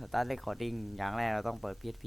สตาร์ทเรคคอร์ดิ้งอย่างแรกเราต้องเปิด PSP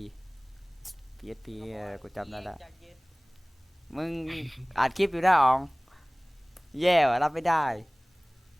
PSP เออกูจำได้ละจากเย็นมึง อัดคลิปอยู่ได้อ๋อง แย่ว่ะรับไม่ได้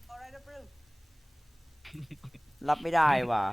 อะไรนะปรึ้งรับไม่ได้ว่ะ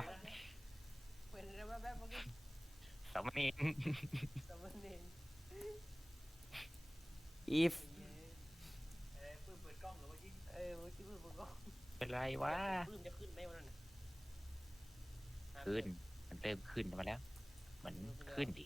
เป็นอะไรแบบแบบเมื่อกี้สามเณรสามเณร if เออปรึ้งเปิดกล้องหรือว่ายิงเออเมื่อกี้ปรึ้งเปิดกล้องเป็นไรวะปรึ้งจะขึ้นไหมวันนั้นน่ะ ขึ้น มันเริ่มขึ้นมาแล้ว มันขึ้นดิ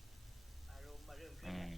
อารมณ์มาเริ่มขึ้นอืม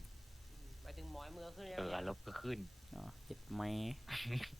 ไปถึงหมอยเมืองขึ้นแล้วเอออารมณ์ก็ขึ้นอ๋อเจ็ดไหม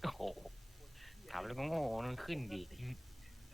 โอ้โหถามแล้วก็โง่มันขึ้นดิ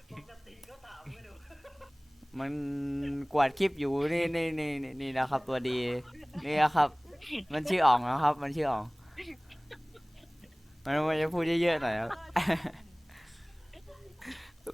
ปกติเขาถามกันดูมันกวาดคลิปอยู่นี่นี่นี่นี่นี่นะครับ ตัวดี นี่นะครับ มันชื่ออ่องนะครับ มันชื่ออ่อง มันมันจะพูดเยอะๆหน่อยครับ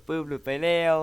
ปื้มหลุดไปเร็ว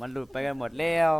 มันหลุดไปกันหมดแล้ว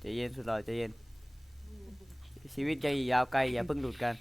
ใจเย็นสุดหล่อใจเย็น ชีวิตยังอีกยาวไกลอย่าเพิ่งหลุดกัน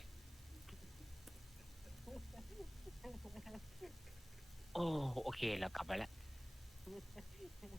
โอ้โอเคเรากลับมาแล้ว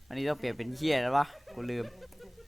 อันนี้ต้องเปลี่ยนเป็นเฮียแล้ววะกูลืม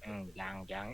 อืมยังยัง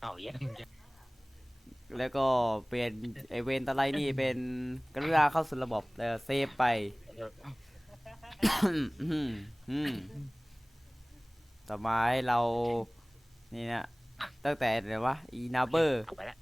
เอายังยัง แล้วก็เปลี่ยนไอเวนตะไลนี่เป็นกรุณาเข้าสู่ระบบแล้วเซฟไป อืมต่อมาให้เรา นี่นะตั้งแต่ไหนวะอีนาเบอร์ไม่ไหวแล้ว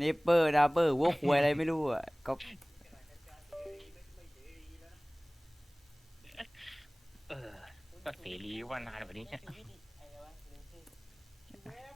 นี่เปอร์นาเบอร์วัวควยอะไรไม่รู้อะก็เออก็เสรีว่านานแบบนี้ชีวิตดิอะไรวะลืมชื่อชูแวบ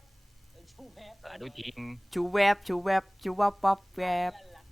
เออชูแวบอนุทินชูแวบชูแวบชูวับปับแวบนั่นล่ะ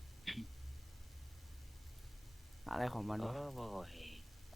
อะไรของมันโอ้วะย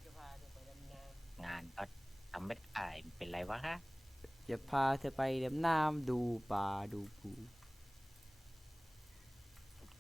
จะพาเธอไปดำน้งานก็ทำไม่ได้เป็นไรวะฮะจะพาเธอไปดำน้ำดูปลาดูปู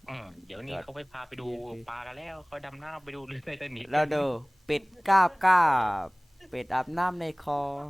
อืมเดี๋ยวนี้เขาไปพาไปดูปลากันแล้วเขาดำน้ำไปดูเรือไททานิคแล้วเด้อเป็ดกาบกาบเป็ดอาบน้ำในคลอง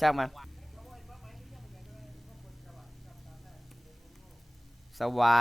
ช่างมัน สวะ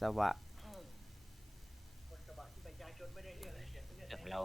สวะคนกราชนไม่ได้เรื่องอะไรเสียเดี๋ยวเรา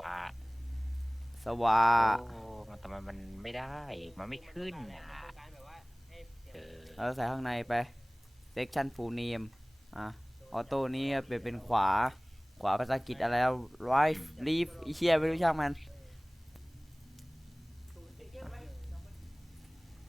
วาสวะโอ้มันทำไมมันไม่ได้ มันไม่ขึ้นอะเออเราใส่ข้างในไปเซ็กชันฟูเนมอะ ออโต้นี่เปลี่ยนเป็นขวา กว่าภาษาอังกฤษอะไรแล้ว life leave อีเชียไม่รู้ช่างมัน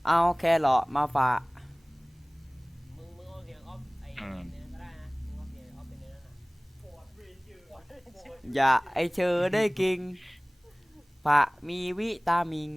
เอาแค่เหรอมาฝาอย่าไอเชอได้กิงฝะมีวิตามิน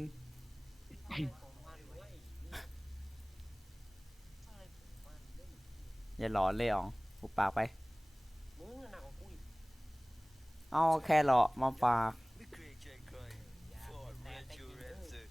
อย่าหลอนเลยอ๋องผูกปากไป มึงน่ะหนักกว่ากูอีก เอาแค่เหรอมาฝากไม่เคยเจอใครอย่าฟอร์ดแต่เรนแต่จูกินเรเอนอเซอร์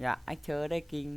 อย่าไอเชอได้กิง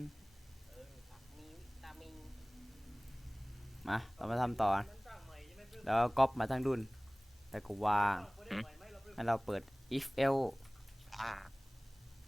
เออผักมีวิตามิน มาเรามาทำต่อมันสร้างใหม่ใช่ไหมเพื่อนแล้วก็ก๊อปมาทั้งดุนแล้วก็วางคนได้ใหม่ไหมเราเพิ่งให้เราเปิด if l อ่า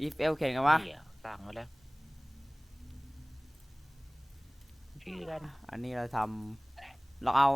if l เขียนกันวะเดี๋ยวสร้างมาแล้วชื่อกันอันนี้เราทำเราเอา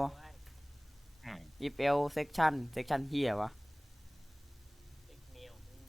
อืม if l section section เฮียวะเด็กแมวมึง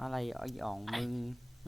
อะไรไอ้อ๋องมึง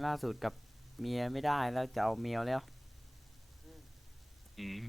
ล่าสุดกับเมียไม่ได้แล้วจะเอาเมียแล้ว อืมอืม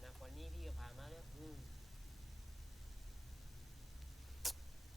หนักกว่านี้พี่ก็ผ่านมาแล้วอืม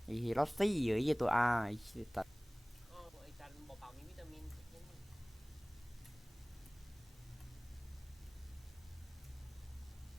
ไอ้ลอสซี่เหรอไอ้เหี้ยตัว R ไอ้เหี้ยตัด อ้าวไอ้จันบอกเปล่ามีวิตามินไอ้เหี้ยนี่ เ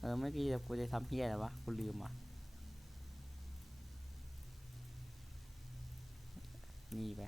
ออเมื่อกี้กูจะทำเฮียอะไรวะกูลืมว่ะนี่ไป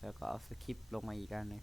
แล้วก็เอาสคริปต์ลงมาอีกอันหนึง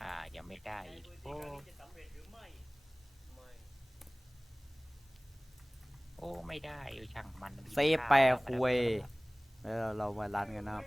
อ่า ยังไม่ได้อีกโอ้ ไม่ อ้ไม่ได้เออช่างมันเซฟแปรคุยแล้วเรามารันกันนะครับ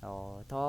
เราท่อ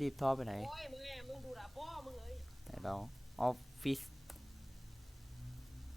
รีบท่อไปไหนโอ้ยมึงแอบมึงดูดาพ่อมึงเอ้ยไหนเราออฟฟิศ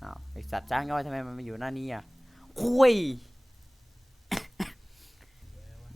อ้าวไอสัตว์จ้างย่อยทำไมมันมาอยู่หน้านี้อะคุย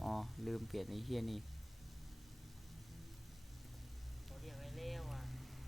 อ๋อลืมเปลี่ยนไอ้เฮียนี่เขาเรียกอะไรเร็วอะ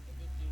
ไอ้ที่กิ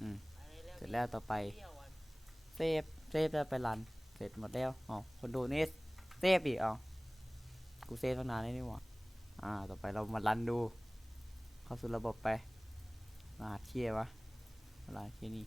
อืมเสร็จแล้วต่อไปเซฟเซฟแล้วไปรัน เสร็จหมดแล้วอ๋อคนดูนี่เซฟอีกอ๋อกูเซฟตั้งนานแล้วนี่หว่าอ่า ต่อไปเรามารันดู เข้าสู่ระบบไปรหัสเชี่ยวะรหัสเชี่ยนี่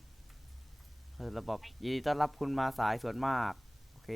เข้าสู่ระบบยินดีต้อนรับคุณมาสายส่วนมาก โอเค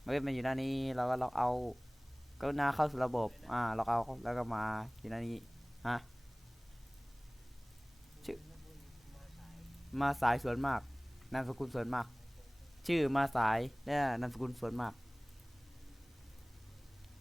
เมื่อมันอยู่หน้านี้เราก็ล็อกเอาก็นาเข้าสู่ระบบ อ่าล็อกเอาแล้วก็มาอยู่หน้านี้ฮะ ชื่อ มาสายส่วนมาก นามสกุลส่วนมาก ชื่อมาสายและนามสกุลส่วนมาก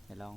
เดี๋ยวลอง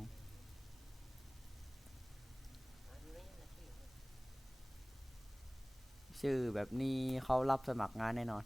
ชื่อแบบนี้เขารับสมัครงานแน่นอน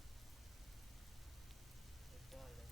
สุดยอดเลย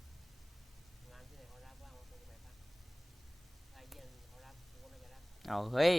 ไม่ไปไอารับกูก็ไม่เฮ้ย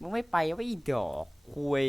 มึงไม่ไปวะอีดอกคุย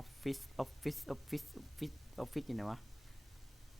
ออฟฟิศออฟฟิศออฟฟิศออฟฟิศออฟฟิศอยู่ไหนวะ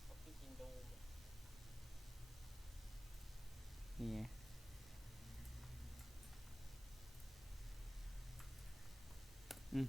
เขาพี่จินโดมอะนี่ไงอืม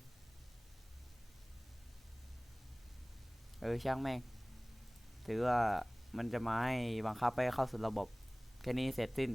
เออช่างแม่ง ถือว่ามันจะมาให้บังคับไปเข้าสู่ระบบ แค่นี้เสร็จสิ้น